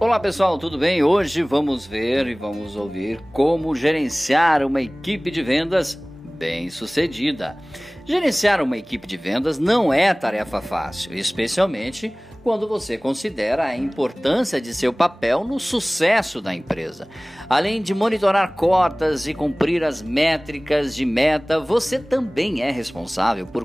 Olá pessoal, tudo bem? Hoje vamos ver e vamos ouvir como gerenciar uma equipe de vendas bem sucedida. Gerenciar uma equipe de vendas não é tarefa fácil, especialmente quando você considera a importância de seu papel no sucesso da empresa. Além de monitorar cotas e cumprir as métricas de meta, você também é responsável por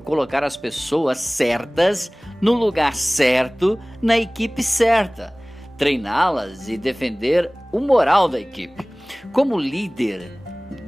colocar as pessoas certas no lugar certo, na equipe certa treiná-las e defender o moral da equipe. Como líder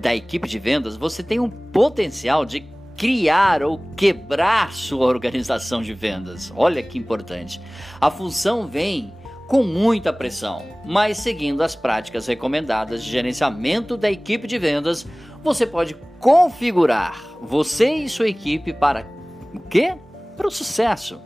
da equipe de vendas, você tem um potencial de criar ou quebrar sua organização de vendas. Olha que importante. A função vem com muita pressão, mas seguindo as práticas recomendadas de gerenciamento da equipe de vendas, você pode configurar você e sua equipe para o quê? Para o sucesso.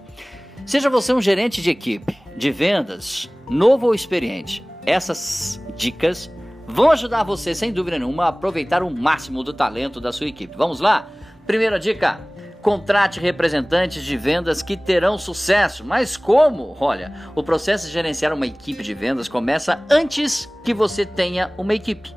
Seja você um gerente de equipe de vendas, novo ou experiente, essas dicas vão ajudar você, sem dúvida nenhuma, a aproveitar o máximo do talento da sua equipe. Vamos lá? Primeira dica: contrate representantes de vendas que terão sucesso. Mas como? Olha, o processo de gerenciar uma equipe de vendas começa antes que você tenha uma equipe.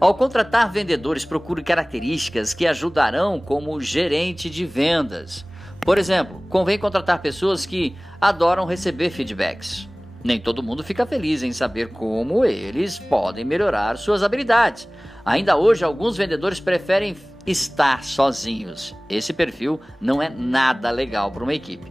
Ao contratar vendedores, procure características que ajudarão como gerente de vendas. Por exemplo, convém contratar pessoas que adoram receber feedbacks. Nem todo mundo fica feliz em saber como eles podem melhorar suas habilidades. Ainda hoje, alguns vendedores preferem estar sozinhos. Esse perfil não é nada legal para uma equipe.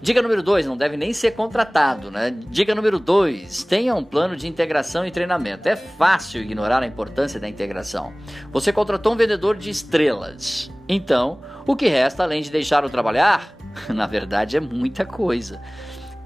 Dica número 2, não deve nem ser contratado, né? Dica número 2, tenha um plano de integração e treinamento. É fácil ignorar a importância da integração. Você contratou um vendedor de estrelas. Então, o que resta além de deixá-lo trabalhar? Na verdade, é muita coisa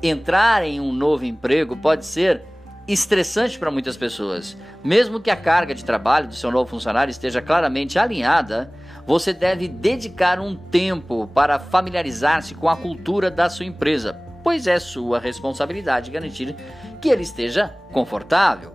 entrar em um novo emprego pode ser estressante para muitas pessoas. Mesmo que a carga de trabalho do seu novo funcionário esteja claramente alinhada, você deve dedicar um tempo para familiarizar-se com a cultura da sua empresa, pois é sua responsabilidade garantir que ele esteja confortável.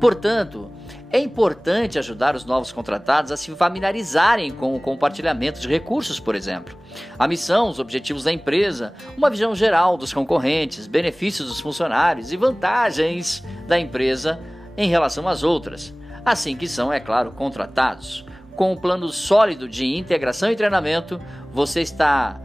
Portanto, é importante ajudar os novos contratados a se familiarizarem com o compartilhamento de recursos, por exemplo. A missão, os objetivos da empresa, uma visão geral dos concorrentes, benefícios dos funcionários e vantagens da empresa em relação às outras. Assim que são, é claro, contratados. Com um plano sólido de integração e treinamento, você está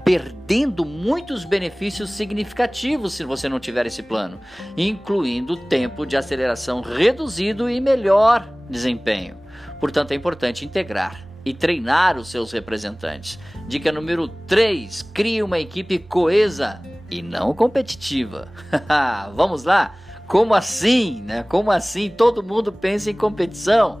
perdendo muitos benefícios significativos se você não tiver esse plano, incluindo tempo de aceleração reduzido e melhor desempenho. Portanto, é importante integrar e treinar os seus representantes. Dica número 3: crie uma equipe coesa e não competitiva. Vamos lá? Como assim, né? Como assim todo mundo pensa em competição?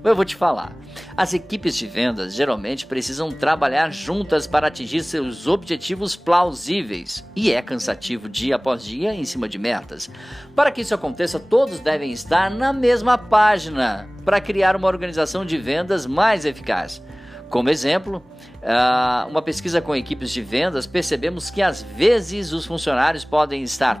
Eu vou te falar. As equipes de vendas geralmente precisam trabalhar juntas para atingir seus objetivos plausíveis e é cansativo dia após dia em cima de metas. Para que isso aconteça, todos devem estar na mesma página para criar uma organização de vendas mais eficaz. Como exemplo, ah, uma pesquisa com equipes de vendas, percebemos que às vezes os funcionários podem estar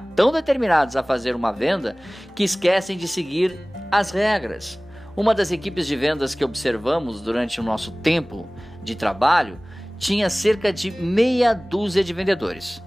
tão determinados a fazer uma venda que esquecem de seguir as regras. Uma das equipes de vendas que observamos durante o nosso tempo de trabalho tinha cerca de meia dúzia de vendedores.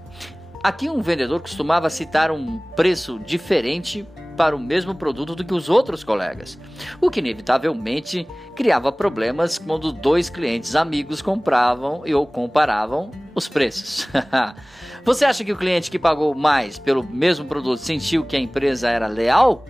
Aqui um vendedor costumava citar um preço diferente para o mesmo produto do que os outros colegas, o que inevitavelmente criava problemas quando dois clientes amigos compravam e ou comparavam os preços. Você acha que o cliente que pagou mais pelo mesmo produto sentiu que a empresa era leal?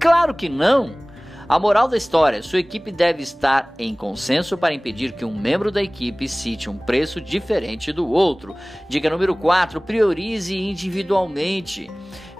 Claro que não! A moral da história: sua equipe deve estar em consenso para impedir que um membro da equipe cite um preço diferente do outro. Dica número 4: priorize individualmente.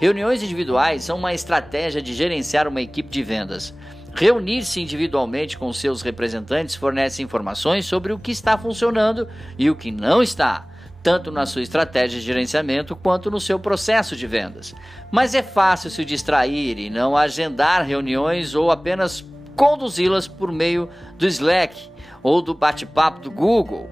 Reuniões individuais são uma estratégia de gerenciar uma equipe de vendas. Reunir-se individualmente com seus representantes fornece informações sobre o que está funcionando e o que não está tanto na sua estratégia de gerenciamento quanto no seu processo de vendas. Mas é fácil se distrair e não agendar reuniões ou apenas conduzi-las por meio do Slack ou do bate-papo do Google.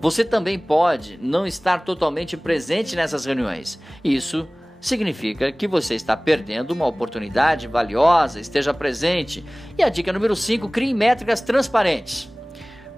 Você também pode não estar totalmente presente nessas reuniões. Isso significa que você está perdendo uma oportunidade valiosa, esteja presente. E a dica número 5, crie métricas transparentes.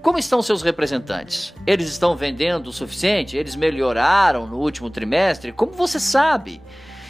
Como estão seus representantes? Eles estão vendendo o suficiente? Eles melhoraram no último trimestre? Como você sabe?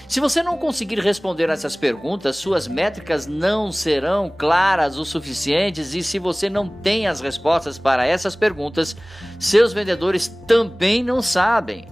Se você não conseguir responder essas perguntas, suas métricas não serão claras o suficientes e se você não tem as respostas para essas perguntas, seus vendedores também não sabem.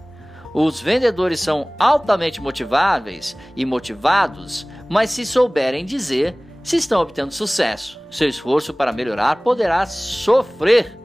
Os vendedores são altamente motiváveis e motivados, mas se souberem dizer se estão obtendo sucesso, seu esforço para melhorar poderá sofrer.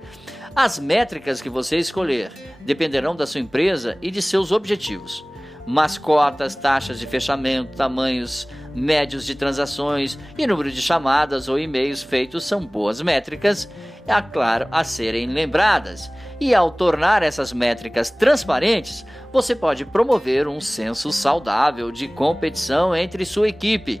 As métricas que você escolher dependerão da sua empresa e de seus objetivos mascotas, taxas de fechamento, tamanhos médios de transações e número de chamadas ou e-mails feitos são boas métricas, é claro, a serem lembradas. E ao tornar essas métricas transparentes, você pode promover um senso saudável de competição entre sua equipe.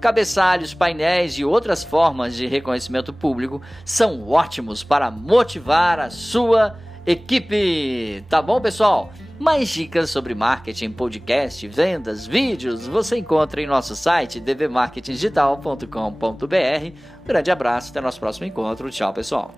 Cabeçalhos, painéis e outras formas de reconhecimento público são ótimos para motivar a sua equipe. Tá bom, pessoal? Mais dicas sobre marketing, podcast, vendas, vídeos você encontra em nosso site dvmarketingdigital.com.br. grande abraço, até nosso próximo encontro. Tchau, pessoal.